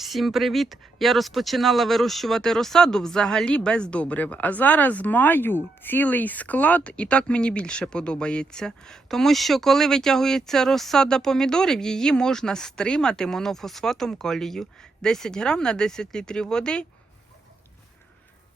Всім привіт! Я розпочинала вирощувати розсаду взагалі без добрив. А зараз маю цілий склад, і так мені більше подобається. Тому що коли витягується розсада помідорів, її можна стримати монофосфатом калію. 10 грам на 10 літрів води.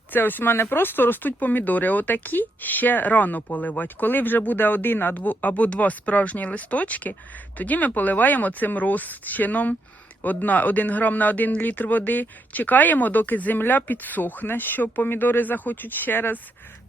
Це ось у мене просто ростуть помідори. Отакі ще рано поливати. Коли вже буде один або- два справжні листочки, тоді ми поливаємо цим розчином. Одна, 1 грам на 1 літр води. Чекаємо, доки земля підсохне, що помідори захочуть ще раз.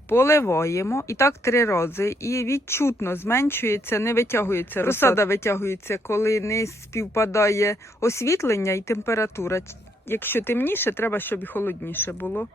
Поливаємо і так три рази. І відчутно зменшується, не витягується. Розсада витягується, коли не співпадає освітлення і температура. Якщо темніше, треба, щоб і холодніше було.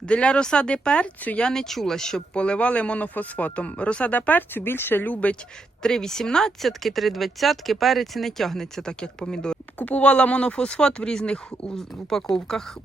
Для розсади перцю я не чула, щоб поливали монофосфатом. Розсада перцю більше любить 3,18, 3,20, перець не тягнеться так, як помідор. Купувала монофосфат в різних упаковках.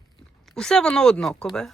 Усе воно однакове.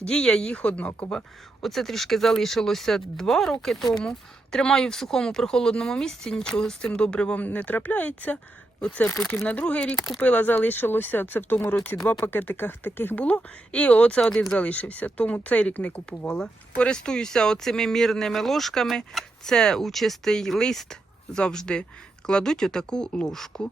Дія їх однакова. Оце трішки залишилося два роки тому. Тримаю в сухому прохолодному місці, нічого з цим добривом не трапляється. Оце потім на другий рік купила, залишилося. Це в тому році два пакетика таких було. І оце один залишився, тому цей рік не купувала. Користуюся оцими мірними ложками. Це у чистий лист завжди кладуть отаку ложку.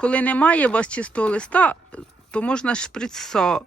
Коли немає у вас чистого листа, то можна шприца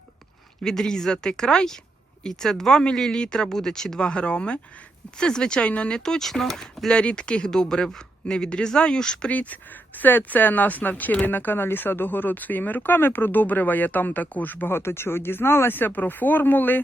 відрізати край, і це 2 мл буде чи 2 грами. Це, звичайно, не точно. Для рідких добрив не відрізаю шприц. Все це нас навчили на каналі Садогород своїми руками. Про добрива я там також багато чого дізналася, про формули.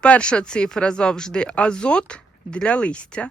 Перша цифра завжди азот для листя.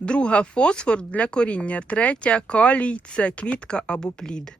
Друга фосфор для коріння. Третя калій це квітка або плід.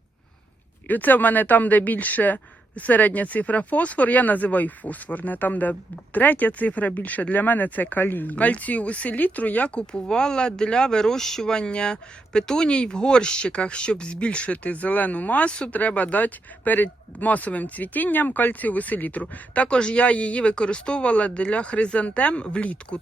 І оце в мене там, де більше середня цифра фосфор, я називаю фосфорне. Там, де третя цифра більше, для мене це калій. Кальцієву селітру я купувала для вирощування петуній в горщиках. Щоб збільшити зелену масу, треба дати перед масовим цвітінням кальцієву селітру. Також я її використовувала для хризантем влітку.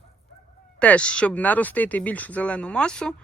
Теж, щоб наростити більшу зелену масу,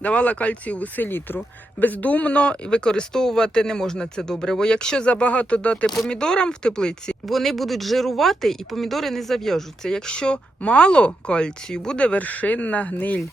давала кальцієву селітру. Бездумно використовувати не можна це добре. Бо якщо забагато дати помідорам в теплиці, вони будуть жирувати і помідори не зав'яжуться. Якщо мало кальцію, буде вершинна гниль.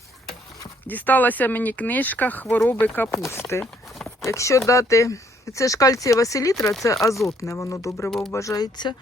Дісталася мені книжка хвороби капусти. Якщо дати. Це ж кальцієва селітра, це азотне, воно добриво вважається.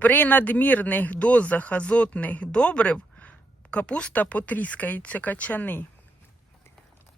При надмірних дозах азотних добрив капуста потріскається качани.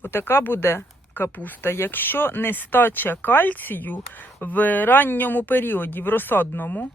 Отака буде капуста. Якщо нестача кальцію в ранньому періоді, в розсадному,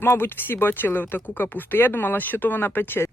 мабуть, всі бачили таку капусту. Я думала, що то вона пече.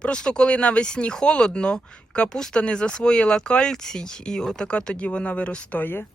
Просто коли навесні холодно, капуста не засвоїла кальцій, і отака тоді вона виростає.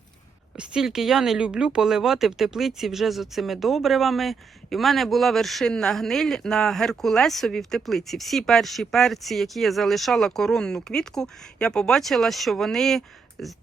Ось я не люблю поливати в теплиці вже з оцими добривами. І в мене була вершинна гниль на геркулесові в теплиці. Всі перші перці, які я залишала коронну квітку, я побачила, що вони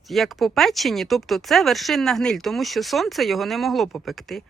як попечені, тобто це вершинна гниль, тому що сонце його не могло попекти.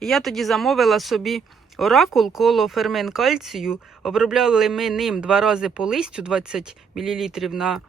І я тоді замовила собі оракул коло фермен кальцію. Обробляли ми ним два рази по листю 20 мл на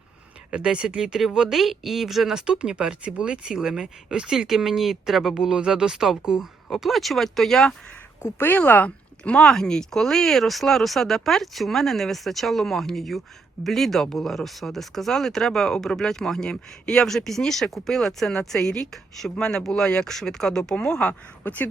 10 літрів води, і вже наступні перці були цілими. Ось тільки мені треба було за доставку оплачувати, то я купила магній. Коли росла розсада перцю, у мене не вистачало магнію. Бліда була розсада. Сказали, треба обробляти магнієм. І я вже пізніше купила це на цей рік, щоб в мене була як швидка допомога. Оці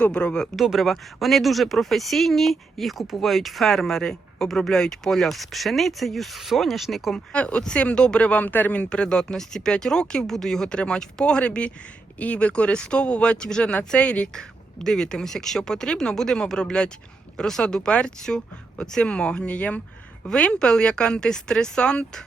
добрива. Вони дуже професійні, їх купують фермери, обробляють поля з пшеницею, з соняшником. Е, Оцим добривам термін придатності 5 років. Буду його тримати в погребі і використовувати вже на цей рік. Дивитимусь, якщо потрібно, будемо обробляти розсаду перцю оцим магнієм. Вимпел як антистресант.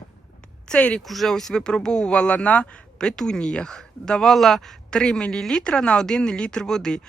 Цей рік вже ось випробовувала на петуніях. Давала 3 мл на 1 літр води.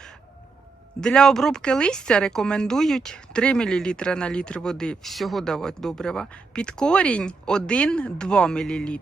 Для обробки листя рекомендують 3 мл на літр води. Всього давати добрива. Під корінь 1-2 мл.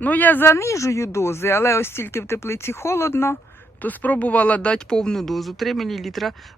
Ну, я занижую дози, але ось тільки в теплиці холодно, то спробувала дати повну дозу 3 мл.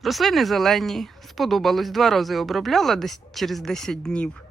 Рослини зелені, сподобалось. Два рази обробляла десь через 10 днів.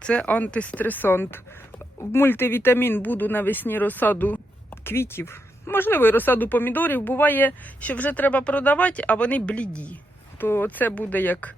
Це антистресант. В мультивітамін буду навесні розсаду квітів можливо, і розсаду помідорів. Буває, що вже треба продавати, а вони бліді. То це буде як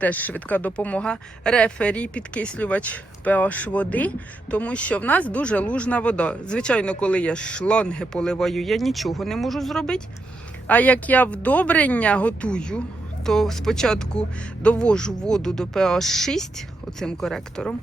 теж швидка допомога. Рефері, підкислювач pH води, тому що в нас дуже лужна вода. Звичайно, коли я шланги поливаю, я нічого не можу зробити. А як я вдобрення готую, то спочатку довожу воду до pH 6 оцим коректором,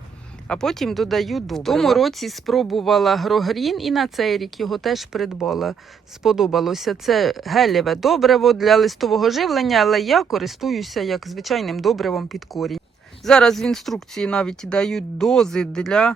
а потім додаю добрива. В тому році спробувала грогрін і на цей рік його теж придбала. Сподобалося. Це гелєве добриво для листового живлення, але я користуюся як звичайним добривом під корінь. Зараз в інструкції навіть дають дози для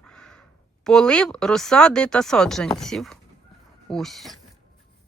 полив, розсади та саджанців. Ось.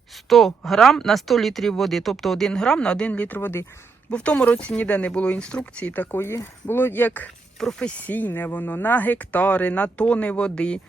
100 грам на 100 літрів води, тобто 1 грам на 1 літр води. Бо в тому році ніде не було інструкції такої. Було як професійне воно, на гектари, на тони води.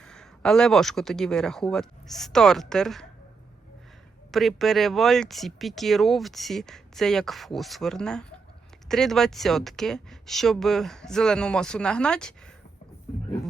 Але важко тоді вирахувати. Стартер при перевальці, пікіровці це як фосфорне. Три двадцятки, щоб зелену масу нагнати.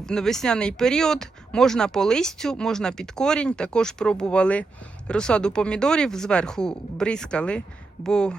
В весняний період можна по листю, можна під корінь. Також пробували розсаду помідорів, зверху бризкали. Бо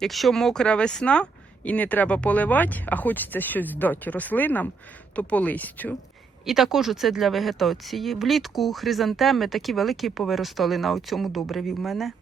якщо мокра весна і не треба поливати, а хочеться щось дати рослинам, то по листю. І також це для вегетації. Влітку хризантеми такі великі повиростали на цьому добриві в мене.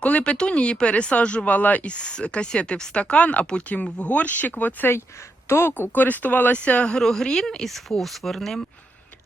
Коли петунії пересаджувала із касети в стакан, а потім в горщик в оцей, то користувалася грогрін із фосфорним.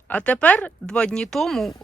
А тепер, два дні тому,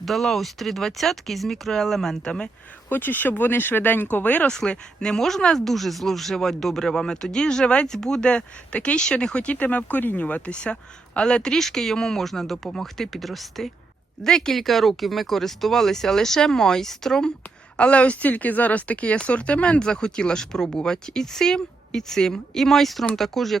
дала ось три двадцятки з мікроелементами. Хочу, щоб вони швиденько виросли. Не можна дуже зловживати добривами. Тоді живець буде такий, що не хотітиме вкорінюватися, але трішки йому можна допомогти підрости. Декілька років ми користувалися лише майстром, але ось тільки зараз такий асортимент захотіла ж пробувати і цим, і цим. І майстром також я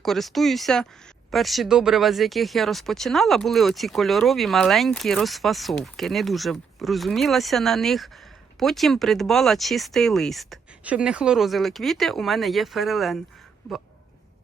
користуюся. Перші добрива, з яких я розпочинала, були оці кольорові маленькі розфасовки. Не дуже розумілася на них. Потім придбала чистий лист. Щоб не хлорозили квіти, у мене є ферелен.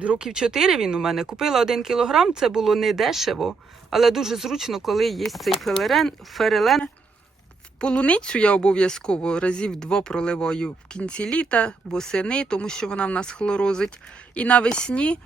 Років 4 він у мене. Купила 1 кілограм, це було не дешево, але дуже зручно, коли є цей ферелен. ферелен. Полуницю я обов'язково разів два проливаю в кінці літа, восени, тому що вона в нас хлорозить. І навесні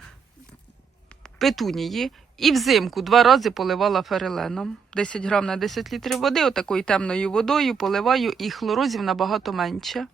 петунії. І взимку два рази поливала фереленом. 10 грам на 10 літрів води, отакою темною водою поливаю, і хлорозів набагато менше.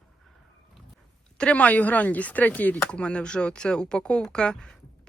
Тримаю грандіс, третій рік у мене вже оце упаковка.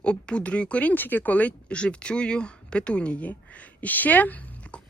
Обпудрюю корінчики, коли живцюю петунії. І ще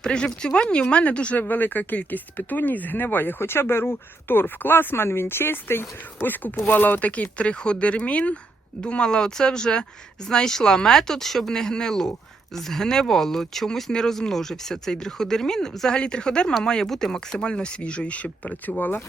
при живцюванні в мене дуже велика кількість петуній згниває. Хоча беру торф класман, він чистий. Ось купувала отакий триходермін. Думала, оце вже знайшла метод, щоб не гнило. Згнивало, чомусь не розмножився цей триходермін. Взагалі триходерма має бути максимально свіжою, щоб працювала.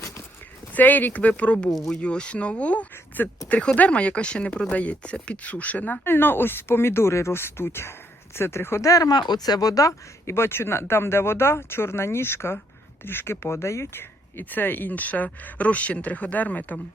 Цей рік випробовую ось нову. Це триходерма, яка ще не продається, підсушена. Ось помідори ростуть. Це триходерма, оце вода. І бачу, там, де вода, чорна ніжка, трішки подають. І це інша розчин триходерми, там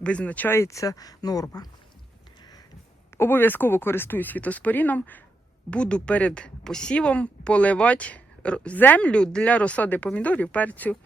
визначається норма. Обов'язково користуюсь фітоспоріном. Буду перед посівом поливати землю для розсади помідорів, перцю.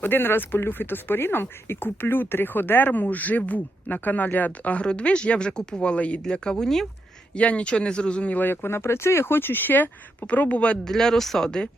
Один раз полю фітоспоріном і куплю триходерму живу на каналі Агродвиж. Я вже купувала її для кавунів. Я нічого не зрозуміла, як вона працює. Хочу ще попробувати для розсади.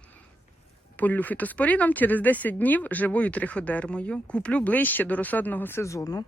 Полю фітоспоріном через 10 днів живою триходермою. Куплю ближче до розсадного сезону.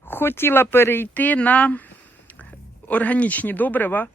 Хотіла перейти на органічні добрива.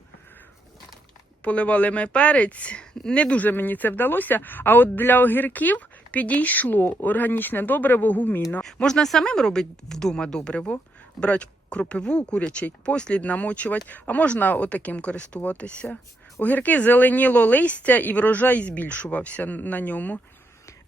Поливали ми перець. Не дуже мені це вдалося. А от для огірків підійшло органічне добриво гуміно. Можна самим робити вдома добриво, брати кропиву, курячий послід, намочувати, а можна отаким користуватися. Огірки зеленіло листя і врожай збільшувався на ньому.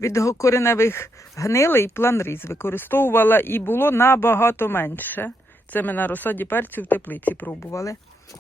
Від кореневих гнилей планриз використовувала і було набагато менше. Це ми на розсаді перцю в теплиці пробували.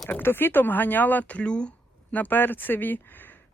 Актофітом ганяла тлю на перцеві.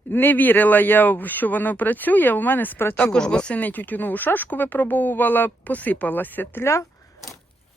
Не вірила я, що воно працює, у мене спрацювало. Також восени тютюнову шашку випробовувала, посипалася тля.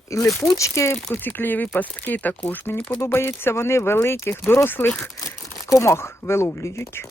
І липучки, оці клієві пастки також мені подобаються. Вони великих, дорослих комах виловлюють.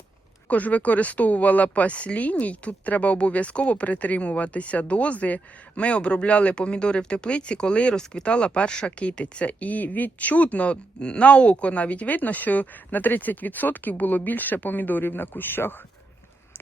Також використовувала пасліній. Тут треба обов'язково притримуватися дози. Ми обробляли помідори в теплиці, коли розквітала перша китиця. І відчутно, на око навіть видно, що на 30% було більше помідорів на кущах.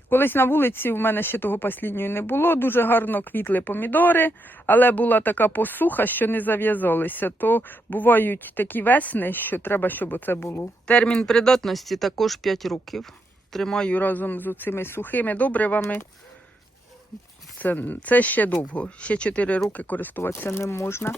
Колись на вулиці в мене ще того паслінню не було. Дуже гарно квітли помідори, але була така посуха, що не зав'язалися. То бувають такі весни, що треба, щоб оце було. Термін придатності також 5 років. Тримаю разом з цими сухими добривами. Це, це ще довго. Ще 4 роки користуватися ним можна.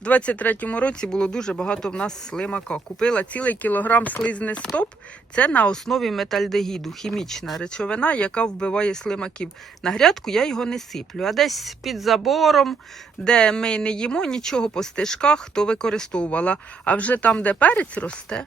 У 23-му році було дуже багато в нас слимака. Купила цілий кілограм слизни стоп. Це на основі метальдегіду, хімічна речовина, яка вбиває слимаків. На грядку я його не сиплю. А десь під забором, де ми не їмо нічого по стежках, то використовувала. А вже там, де перець росте,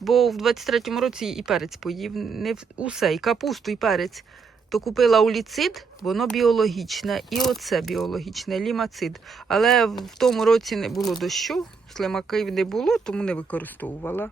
бо в 23-му році і перець поїв, не усе, і капусту, і перець. То купила уліцид, воно біологічне, і оце біологічне, лімацид. Але в тому році не було дощу, слимаків не було, тому не використовувала.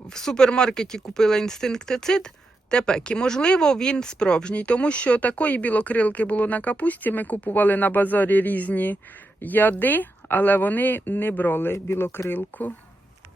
В супермаркеті купила інстинктицид тепекі. Можливо, він справжній, тому що такої білокрилки було на капусті. Ми купували на базарі різні яди, але вони не брали білокрилку.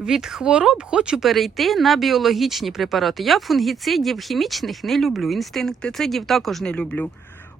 Від хвороб хочу перейти на біологічні препарати. Я фунгіцидів хімічних не люблю, інстинктицидів також не люблю.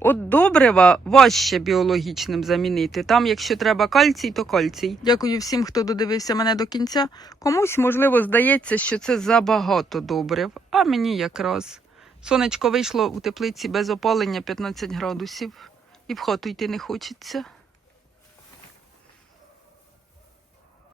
От добрива важче біологічним замінити. Там, якщо треба кальцій, то кальцій. Дякую всім, хто додивився мене до кінця. Комусь, можливо, здається, що це забагато добрив, а мені якраз. Сонечко вийшло у теплиці без опалення 15 градусів, і в хату йти не хочеться.